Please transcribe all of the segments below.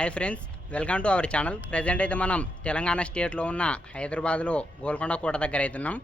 Hi friends welcome to our channel present అయితే మనం తెలంగాణ స్టేట్లో ఉన్న హైదరాబాద్లో గోల్కొండ కోట దగ్గర అవుతున్నాం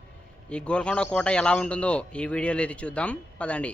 ఈ గోల్కొండ కోట ఎలా ఉంటుందో ఈ వీడియోలో అయితే చూద్దాం. పదండి.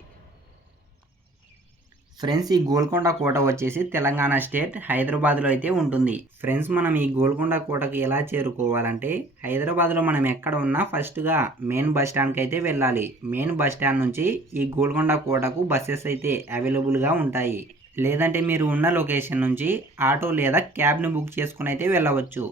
ఫ్రెండ్స్ ఈ గోల్కొండ కోట వచ్చేసి తెలంగాణ స్టేట్ హైదరాబాద్లో అయితే ఉంటుంది. ఫ్రెండ్స్ మనం ఈ గోల్కొండ కోటకు ఎలా చేరుకోవాలంటే హైదరాబాద్లో మనం ఎక్కడ ఉన్నా ఫస్ట్గా మెయిన్ బస్ స్టాండ్కి అయితే వెళ్ళాలి. మెయిన్ బస్ స్టాండ్ నుంచి ఈ గోల్కొండ కోటకు బస్సెస్ అయితే అవైలబుల్గా ఉంటాయి. లేదంటే మీరు ఉన్న లొకేషన్ నుంచి ఆటో లేదా క్యాబ్ని బుక్ చేసుకుని అయితే వెళ్ళవచ్చు.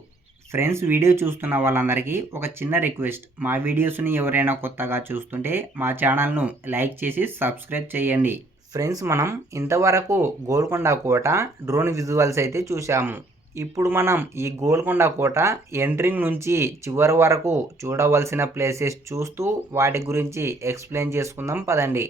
ఫ్రెండ్స్ వీడియో చూస్తున్న వాళ్ళందరికీ ఒక చిన్న రిక్వెస్ట్. మా వీడియోస్ని ఎవరైనా కొత్తగా చూస్తుంటే మా ఛానల్ను లైక్ చేసి సబ్స్క్రైబ్ చేయండి. ఫ్రెండ్స్ మనం ఇంతవరకు గోల్కొండ కోట డ్రోన్ విజువల్స్ అయితే చూసాము ఇప్పుడు మనం ఈ గోల్కొండ కోట ఎంట్రింగ్ నుంచి చివరి వరకు చూడవలసిన ప్లేసెస్ చూస్తూ వాటి గురించి ఎక్స్ప్లెయిన్ చేసుకుందాం పదండి.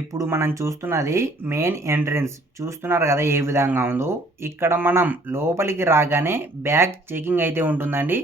ఇప్పుడు మనం చూస్తున్నది మెయిన్ ఎంట్రన్స్ చూస్తున్నారు కదా ఏ విధంగా ఉందో? ఇక్కడ మనం లోపలికి రాగానే బ్యాగ్ చెకింగ్ అయితే ఉంటుందండి.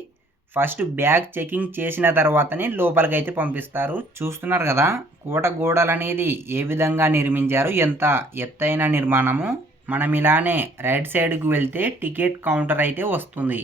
ఫస్ట్ బ్యాగ్ చెకింగ్ చేసిన తర్వాతనే లోపలికి అయితే పంపిస్తారు. చూస్తున్నారు కదా కోట గోడలు అనేది ఏ విధంగా నిర్మించారు? ఎంత ఎత్తైన నిర్మాణము? మనం ఇలానే రైట్ సైడ్కి వెళ్తే టికెట్ కౌంటర్ అయితే వస్తుంది.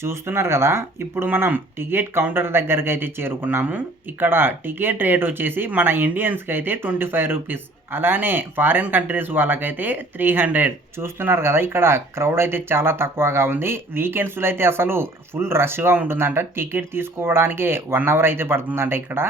చూస్తున్నారు కదా ఇప్పుడు మనం టికెట్ కౌంటర్ దగ్గరికి అయితే చేరుకున్నాము. ఇక్కడ టికెట్ రేట్ వచ్చేసి మన ఇండియన్స్కి అయితే ట్వంటీ ఫైవ్ రూపీస్. అలానే ఫారిన్ కంట్రీస్ వాళ్ళకైతే త్రీ హండ్రెడ్. చూస్తున్నారు కదా ఇక్కడ క్రౌడ్ అయితే చాలా తక్కువగా ఉంది. వీకెండ్స్లో అయితే అసలు ఫుల్ రష్గా ఉంటుందంట. టికెట్ తీసుకోవడానికి వన్ అవర్ అయితే పడుతుందంట ఇక్కడ.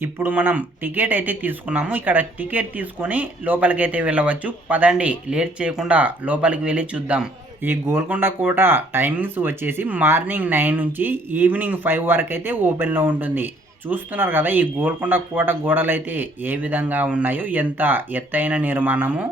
ఇప్పుడు మనం టికెట్ అయితే తీసుకున్నాము. ఇక్కడ టికెట్ తీసుకొని లోపలికి అయితే వెళ్ళవచ్చు. పదండి లేట్ చేయకుండా లోపలికి వెళ్ళి చూద్దాం. ఈ గోల్కొండ కోట టైమింగ్స్ వచ్చేసి మార్నింగ్ నైన్ నుంచి ఈవినింగ్ ఫైవ్ వరకు అయితే ఓపెన్లో ఉంటుంది. చూస్తున్నారు కదా ఈ గోల్కొండ కోట గోడలు అయితే ఏ విధంగా ఉన్నాయో ఎంత ఎత్తైన నిర్మాణము.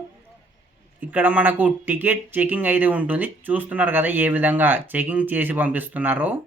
ఇక్కడ మనకు టికెట్ చెకింగ్ అయితే ఉంటుంది. చూస్తున్నారు కదా ఏ విధంగా చెకింగ్ చేసి పంపిస్తున్నారో.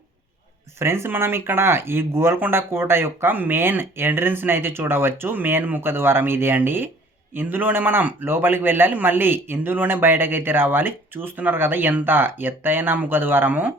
ఫ్రెండ్స్ మనం ఇక్కడ ఈ గోల్కొండ కోట యొక్క మెయిన్ ఎంట్రన్స్ని అయితే చూడవచ్చు. మెయిన్ ముఖద్వారం ఇదే అండి. ఇందులోనే మనం లోపలికి వెళ్ళాలి మళ్ళీ ఇందులోనే బయటకైతే రావాలి. చూస్తున్నారు కదా ఎంత ఎత్తైన ముఖద్వారము?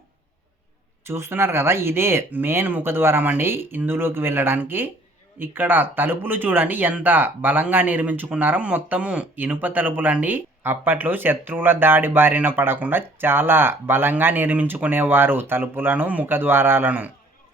చూస్తున్నారు కదా ఇదే మెయిన్ ముఖద్వారం అండి ఇందులోకి వెళ్ళడానికి. ఇక్కడ తలుపులు చూడండి ఎంత బలంగా నిర్మించుకున్నారో. మొత్తము ఇనుప తలుపులు అండి అప్పట్లో శత్రువుల దాడి బారిన పడకుండా చాలా బలంగా నిర్మించుకునేవారు తలుపులను ముఖద్వారాలను.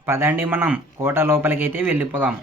పదండి మనం కోట లోపలికైతే వెళ్ళిపోదాం.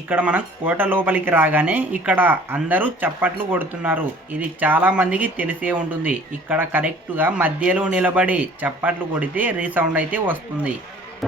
ఇక్కడ మనం కోట లోపలికి రాగానే ఇక్కడ అందరూ చప్పట్లు కొడుతున్నారు. ఇది చాలా మందికి తెలిసే ఉంటుంది. ఇక్కడ కరెక్ట్గా మధ్యలో నిలబడి చప్పట్లు కొడితే రీసౌండ్ అయితే వస్తుంది.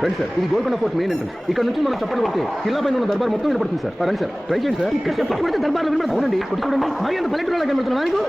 రండి సార్ ఇది గోల్కొండ ఫోర్ట్ మెయిన్ ఎంట్రన్స్ ఇక్కడ నుంచి మనం చప్పట్లు కొడితే కిల్లా పైన ఉన్న దర్బార్ మొత్తం వినపడుతుంది సార్. రండి సార్ ట్రై చేయండి సార్. ఇక్కడ చప్పట్లు కొడితే దర్బార్ వినపడుతుంది అవునండి కొట్టి చూడండి. మరి అంత పల్లెటూరులో కనబడుతున్నా నీకు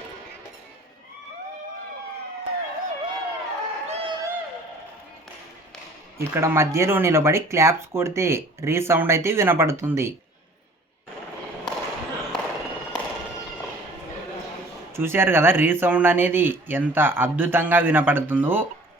ఇక్కడ మధ్యలో నిలబడి క్లాప్స్ కొడితే రీసౌండ్ అయితే వినపడుతుంది. చూశారు కదా రీసౌండ్ అనేది ఎంత అద్భుతంగా వినపడుతుందో.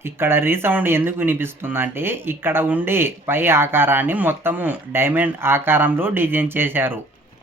ఇక్కడ రీసౌండ్ ఎందుకు వినిపిస్తుందంటే ఇక్కడ ఉండే పై ఆకారాన్ని మొత్తము డైమండ్ ఆకారంలో డిజైన్ చేశారు.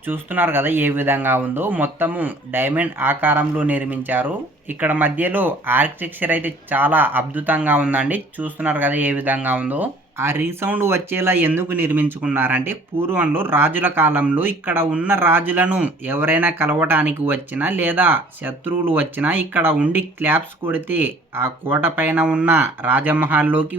చూస్తున్నారు కదా ఏ విధంగా ఉందో మొత్తము డైమండ్ ఆకారంలో నిర్మించారు. ఇక్కడ మధ్యలో ఆర్కిటెక్చర్ అయితే చాలా అద్భుతంగా ఉందండి. చూస్తున్నారు కదా ఏ విధంగా ఉందో. ఆ రీసౌండ్ వచ్చేలా ఎందుకు నిర్మించుకున్నారంటే పూర్వంలో రాజుల కాలంలో ఇక్కడ ఉన్న రాజులను ఎవరైనా కలవటానికి వచ్చినా లేదా శత్రువులు వచ్చినా ఇక్కడ ఉండి క్లాప్స్ కొడితే ఆ కోట పైన ఉన్న రాజమహల్లోకి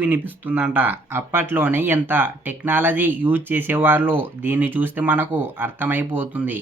వినిపిస్తుందంట. అప్పట్లోనే ఎంత టెక్నాలజీ యూజ్ చేసేవాళ్ళు దీన్ని చూస్తే మనకు అర్థమైపోతుంది.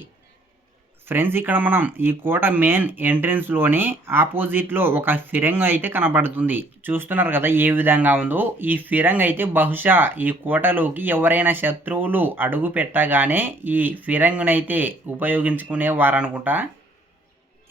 ఫ్రెండ్స్ ఇక్కడ మనం ఈ కోట మెయిన్ ఎంట్రన్స్లోనే ఆపోజిట్లో ఒక ఫిరంగ్ అయితే కనబడుతుంది. చూస్తున్నారు కదా ఏ విధంగా ఉందో. ఈ ఫిరంగ్ అయితే బహుశా ఈ కోటలోకి ఎవరైనా శత్రువులు అడుగు పెట్టగానే ఈ ఫిరంగ్నైతే ఉపయోగించుకునేవారనుకుంటా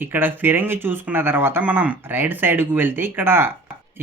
ఇక్కడ ఫిరంగి చూసుకున్న తర్వాత మనం రైట్ సైడ్కు వెళ్తే ఇక్కడ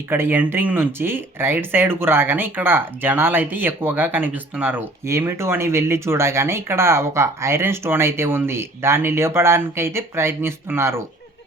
ఇక్కడ ఎంట్రింగ్ నుంచి రైట్ సైడ్కు రాగానే ఇక్కడ జనాలు అయితే ఎక్కువగా కనిపిస్తున్నారు. ఏమిటో అని వెళ్ళి చూడగానే ఇక్కడ ఒక ఐరన్ స్టోన్ అయితే ఉంది. దాన్ని లేపడానికి అయితే ప్రయత్నిస్తున్నారు.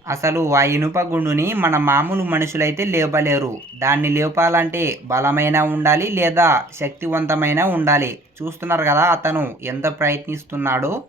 అసలు ఆ ఇనుప గుండుని మన మామూలు మనుషులైతే లేపలేరు. దాన్ని లేపాలంటే బలమైన ఉండాలి లేదా శక్తివంతమైన ఉండాలి. చూస్తున్నారు కదా అతను ఎంత ప్రయత్నిస్తున్నాడో.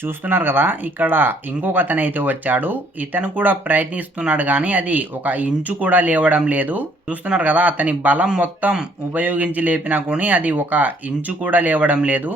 చూస్తున్నారు కదా ఇక్కడ ఇంకొక అతను అయితే వచ్చాడు. ఇతను కూడా ప్రయత్నిస్తున్నాడు కానీ అది ఒక ఇంచు కూడా లేవడం లేదు. చూస్తున్నారు కదా అతని బలం మొత్తం ఉపయోగించి లేపినా కానీ అది ఒక ఇంచు కూడా లేవడం లేదు.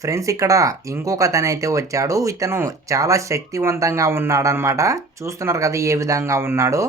ఫ్రెండ్స్ ఇక్కడ ఇంకొక అతను అయితే వచ్చాడు. ఇతను చాలా శక్తివంతంగా ఉన్నాడనమాట. చూస్తున్నారు కదా ఏ విధంగా ఉన్నాడో.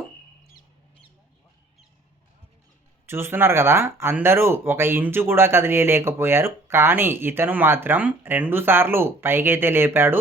చూస్తున్నారు కదా అందరూ ఒక ఇంచు కూడా కదిలేయలేకపోయారు. కానీ ఇతను మాత్రం రెండు సార్లు పైకైతే లేపాడు.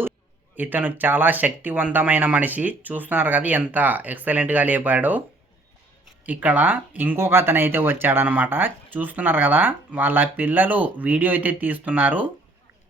ఇతను చాలా శక్తివంతమైన మనిషి. చూస్తున్నారు కదా ఎంత ఎక్సలెంట్గా లేపాడో. ఇక్కడ ఇంకొక అతను అయితే వచ్చాడనమాట. చూస్తున్నారు కదా వాళ్ళ పిల్లలు వీడియో అయితే తీస్తున్నారు.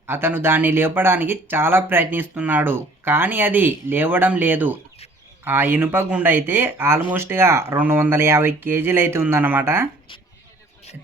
అతను దాన్ని లేపడానికి చాలా ప్రయత్నిస్తున్నాడు. కానీ అది లేవడం లేదు. ఆ ఇనుప గుండ అయితే ఆల్మోస్ట్గా రెండు వందల యాభై కేజీలు అయితే ఉందన్నమాట.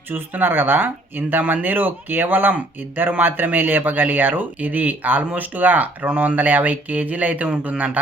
చూస్తున్నారు కదా ఇంతమందిలో కేవలం ఇద్దరు మాత్రమే లేపగలిగారు. ఇది ఆల్మోస్ట్గా రెండు వందల యాభై కేజీలు అయితే ఉంటుందంట.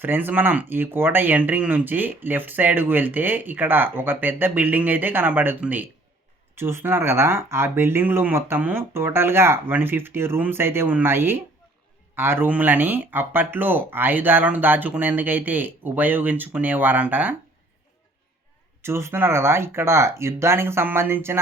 ఫ్రెండ్స్ మనం ఈ కోట ఎంట్రింగ్ నుంచి లెఫ్ట్ సైడ్కు వెళ్తే ఇక్కడ ఒక పెద్ద బిల్డింగ్ అయితే కనబడుతుంది. చూస్తున్నారు కదా ఆ బిల్డింగ్లో మొత్తము టోటల్గా వన్ ఫిఫ్టీ రూమ్స్ అయితే ఉన్నాయి. ఆ రూములని అప్పట్లో ఆయుధాలను దాచుకునేందుకైతే ఉపయోగించుకునేవారంట. చూస్తున్నారు కదా ఇక్కడ యుద్ధానికి సంబంధించిన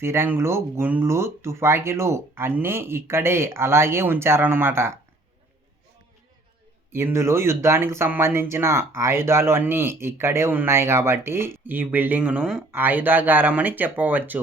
ఫిరంగులు గుండ్లు తుపాకీలు అన్నీ ఇక్కడే అలాగే ఉంచారన్నమాట. ఇందులో యుద్ధానికి సంబంధించిన ఆయుధాలు అన్నీ ఇక్కడే ఉన్నాయి కాబట్టి ఈ బిల్డింగ్ను ఆయుధాగారం అని చెప్పవచ్చు.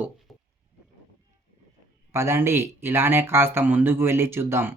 పదండి ఇలానే కాస్త ముందుకు వెళ్ళి చూద్దాం.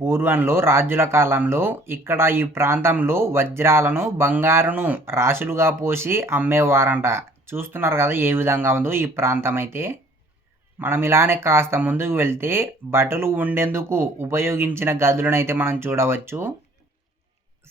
పూర్వంలో రాజుల కాలంలో ఇక్కడ ఈ ప్రాంతంలో వజ్రాలను బంగారును రాశులుగా పోసి అమ్మేవారంట. చూస్తున్నారు కదా ఏ విధంగా ఉందో ఈ ప్రాంతం అయితే మనం ఇలానే కాస్త ముందుకు వెళ్తే బట్టలు ఉండేందుకు ఉపయోగించిన గదులను అయితే మనం చూడవచ్చు.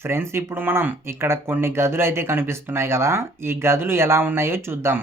ఫ్రెండ్స్ ఇప్పుడు మనం ఇక్కడ కొన్ని గదులు అయితే కనిపిస్తున్నాయి కదా. ఈ గదులు ఎలా ఉన్నాయో చూద్దాం.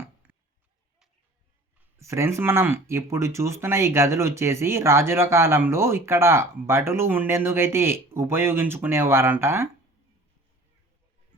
ఫ్రెండ్స్ మనం ఇప్పుడు చూస్తున్న ఈ గదులు వచ్చేసి రాజుల కాలంలో ఇక్కడ బట్టలు ఉండేందుకైతే ఉపయోగించుకునేవారంట.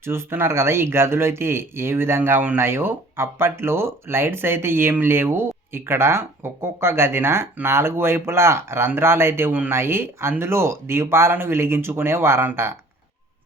చూస్తున్నారు కదా ఈ గదులు అయితే ఏ విధంగా ఉన్నాయో. అప్పట్లో లైట్స్ అయితే ఏం లేవు. ఇక్కడ ఒక్కొక్క గదిన నాలుగు వైపులా రంధ్రాలు అయితే ఉన్నాయి. అందులో దీపాలను వెలిగించుకునేవారంట.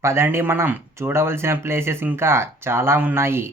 పదండి మనం చూడవలసిన ప్లేసెస్ ఇంకా చాలా ఉన్నాయి.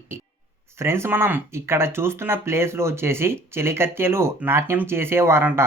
ఫ్రెండ్స్ మనం ఇక్కడ చూస్తున్న ప్లేస్లో వచ్చేసి చెలికత్తెలు నాట్యం చేసేవారంట.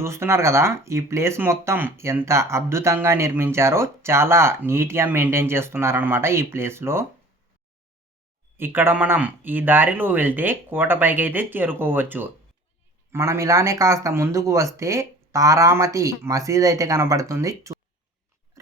చూస్తున్నారు కదా ఈ ప్లేస్ మొత్తం ఎంత అద్భుతంగా నిర్మించారో చాలా నీట్గా మెయింటైన్ చేస్తున్నారనమాట ఈ ప్లేస్లో. ఇక్కడ మనం ఈ దారిలో వెళ్తే కోటపైకి అయితే చేరుకోవచ్చు. మనం ఇలానే కాస్త ముందుకు వస్తే తారామతి మసీద్ అయితే కనబడుతుంది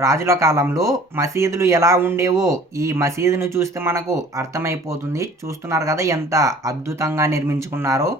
రాజుల కాలంలో మసీదులు ఎలా ఉండేవో ఈ మసీదును చూస్తే మనకు అర్థమైపోతుంది. చూస్తున్నారు కదా ఎంత అద్భుతంగా నిర్మించుకున్నారో.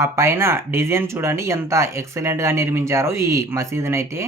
ఆ పైన డిజైన్ చూడండి ఎంత ఎక్సలెంట్గా నిర్మించారో ఈ మసీదునైతే.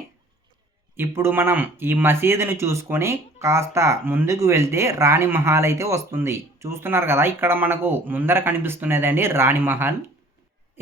ఇప్పుడు మనం ఈ మసీదుని చూసుకొని కాస్త ముందుకు వెళ్తే రాణి మహల్ అయితే వస్తుంది. చూస్తున్నారు కదా ఇక్కడ మనకు ముందర కనిపిస్తున్నదండి రాణి మహల్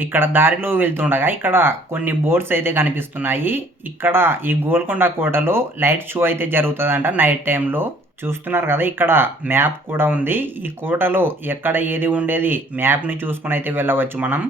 ఇక్కడ దారిలో వెళ్తుండగా ఇక్కడ కొన్ని బోర్డ్స్ అయితే కనిపిస్తున్నాయి. ఇక్కడ ఈ గోల్కొండ కోటలో లైట్ షో అయితే జరుగుతుందంట నైట్ టైంలో. చూస్తున్నారు కదా ఇక్కడ మ్యాప్ కూడా ఉంది. ఈ కోటలో ఎక్కడ ఏది ఉండేది మ్యాప్ని చూసుకొని అయితే వెళ్ళవచ్చు మనం.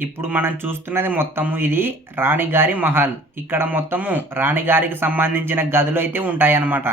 ఇప్పుడు మనం చూస్తున్నది మొత్తము ఇది రాణిగారి మహల్. ఇక్కడ మొత్తము రాణిగారికి సంబంధించిన గదులు అయితే ఉంటాయన్నమాట.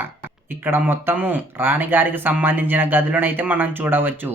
ఇక్కడ మొత్తము రాణిగారికి సంబంధించిన గదులను అయితే మనం చూడవచ్చు.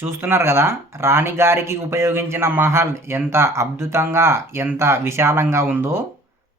చూస్తున్నారు కదా? రాణిగారికి ఉపయోగించిన మహల్ ఎంత అద్భుతంగా ఎంత విశాలంగా ఉందో.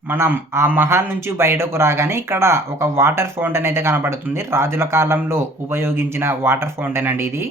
మనం ఆ మహల్ నుంచి బయటకు రాగానే ఇక్కడ ఒక వాటర్ ఫౌంటైన్ అయితే కనబడుతుంది రాజుల కాలంలో ఉపయోగించిన వాటర్ ఫౌంటైన్ అండి ఇది.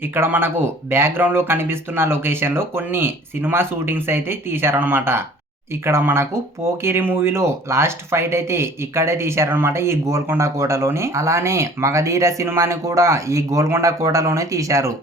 ఇక్కడ మనకు బ్యాక్గ్రౌండ్లో కనిపిస్తున్న లొకేషన్లో కొన్ని సినిమా షూటింగ్స్ అయితే తీశారనమాట ఇక్కడ మనకు పోకిరి మూవీలో లాస్ట్ ఫైట్ అయితే ఇక్కడే తీశారనమాట ఈ గోల్కొండ కోటలోని. అలానే మగధీర సినిమాని కూడా ఈ గోల్కొండ కోటలోనే తీశారు.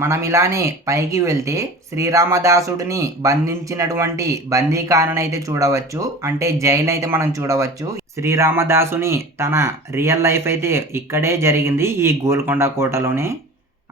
మనం ఇలానే పైకి వెళ్తే శ్రీరామదాసుడిని బంధించినటువంటి బందీఖానను అయితే చూడవచ్చు. అంటే జైలు అయితే మనం చూడవచ్చు. శ్రీరామదాసుని తన రియల్ లైఫ్ అయితే ఇక్కడే జరిగింది ఈ గోల్కొండ కోటలోనే.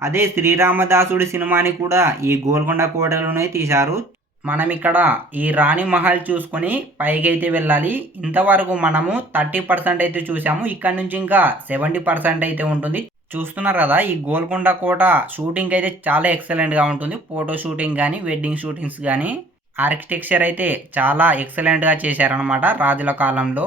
అదే శ్రీరామదాసుడి సినిమాని కూడా ఈ గోల్కొండ కోటలోనే తీశారు. మనం ఇక్కడ ఈ రాణి మహల్ చూసుకొని పైకి అయితే వెళ్ళాలి. ఇంతవరకు మనము థర్టీ పర్సెంట్ అయితే చూసాము ఇక్కడ నుంచి ఇంకా సెవెంటీ పర్సెంట్ అయితే ఉంటుంది. చూస్తున్నారు కదా ఈ గోల్కొండ కోట షూటింగ్ అయితే చాలా ఎక్సలెంట్గా ఉంటుంది. ఫోటో షూటింగ్ కానీ వెడ్డింగ్ షూటింగ్స్ కానీ ఆర్కిటెక్చర్ అయితే చాలా ఎక్సలెంట్గా చేశారనమాట రాజుల కాలంలో.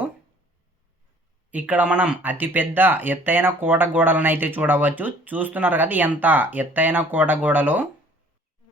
ఇక్కడ మనం అతిపెద్ద ఎత్తైన కోట గోడలను అయితే చూడవచ్చు. చూస్తున్నారు కదా ఎంత ఎత్తైన కోట గోడలో.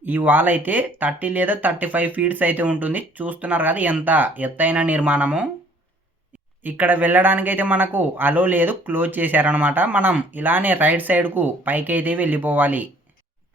ఈ వాల్ అయితే థర్టీ లేదా థర్టీ ఫైవ్ ఫీట్స్ అయితే ఉంటుంది. చూస్తున్నారు కదా ఎంత ఎత్తైన నిర్మాణము. ఇక్కడ వెళ్ళడానికి అయితే మనకు అలో లేదు క్లోజ్ చేశారనమాట మనం ఇలానే రైట్ సైడ్కు పైకి అయితే వెళ్ళిపోవాలి.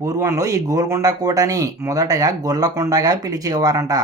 పూర్వంలో ఈ గోల్కొండ కోటని మొదటగా గొర్లకొండగా పిలిచేవారంట.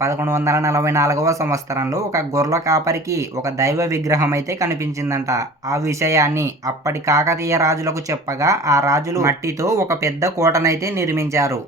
పదకొండు వందల నలభై నాలుగవ సంవత్సరంలో ఒక గొర్ల కాపరికి ఒక దైవ విగ్రహం అయితే కనిపించిందంట. ఆ విషయాన్ని అప్పటి కాకతీయ రాజులకు చెప్పగా ఆ రాజులు మట్టితో ఒక పెద్ద కోటనైతే నిర్మించారు.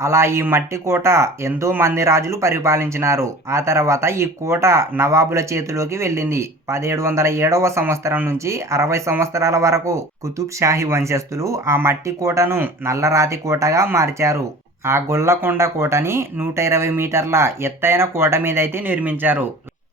అలా ఈ మట్టి కోట ఎంతో మంది రాజులు పరిపాలించినారు. ఆ తర్వాత ఈ కోట నవాబుల చేతిలోకి వెళ్ళింది. పదిహేడు వందల ఏడవ సంవత్సరం నుంచి అరవై సంవత్సరాల వరకు కుతుబ్ షాహీ వంశస్థులు ఆ మట్టి కోటను నల్లరాతి కోటగా మార్చారు. ఆ గొల్లకొండ కోటని నూట ఇరవై మీటర్ల ఎత్తైన కోట మీద అయితే నిర్మించారు.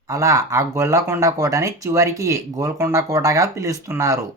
అలా ఆ గొల్లకొండ కోటని చివరికి గోల్కొండ కోటగా పిలుస్తున్నారు.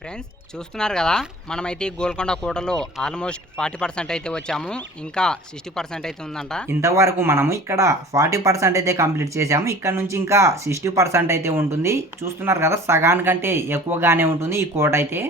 ఫ్రెండ్స్ చూస్తున్నారు కదా మనమైతే ఈ గోల్కొండ కోటలో ఆల్మోస్ట్ ఫార్టీ పర్సెంట్ అయితే వచ్చాము. ఇంకా సిక్స్టీ పర్సెంట్ అయితే ఉందంట. ఇంతవరకు మనము ఇక్కడ ఫార్టీ పర్సెంట్ అయితే కంప్లీట్ చేసాము ఇక్కడ నుంచి ఇంకా సిక్స్టీ పర్సెంట్ అయితే ఉంటుంది. చూస్తున్నారు కదా సగానికంటే ఎక్కువగానే ఉంటుంది ఈ కోట అయితే.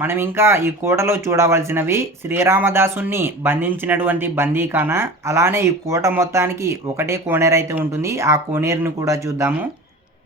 మనం ఇంకా ఈ కోటలో చూడవలసినవి శ్రీరామదాసుని బంధించినటువంటి బందీఖాన. అలానే ఈ కోట మొత్తానికి ఒకటే కోనేరు అయితే ఉంటుంది. ఆ కోనేరుని కూడా చూద్దాము.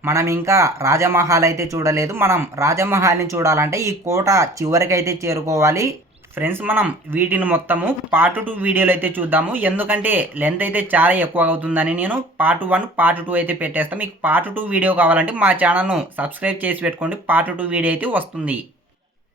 మనం ఇంకా రాజమహల్ అయితే చూడలేదు. మనం రాజమహల్ని చూడాలంటే ఈ కోట చివరికైతే చేరుకోవాలి. ఫ్రెండ్స్ మనం వీటిని మొత్తము పార్ట్ టూ వీడియోలు అయితే చూద్దాము. ఎందుకంటే లెంత్ అయితే చాలా ఎక్కువ అవుతుందని నేను పార్ట్ వన్ పార్ట్ టూ అయితే పెట్టేస్తాను మీకు పార్ట్ టూ వీడియో కావాలంటే మా ఛానల్ను సబ్స్క్రైబ్ చేసి పెట్టుకోండి. పార్ట్ టూ వీడియో అయితే వస్తుంది.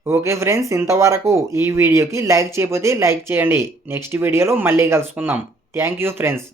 ఓకే ఫ్రెండ్స్ ఇంతవరకు ఈ వీడియోకి లైక్ చేయకపోతే లైక్ చేయండి. నెక్స్ట్ వీడియోలో మళ్ళీ కలుసుకుందాం. Thank you friends.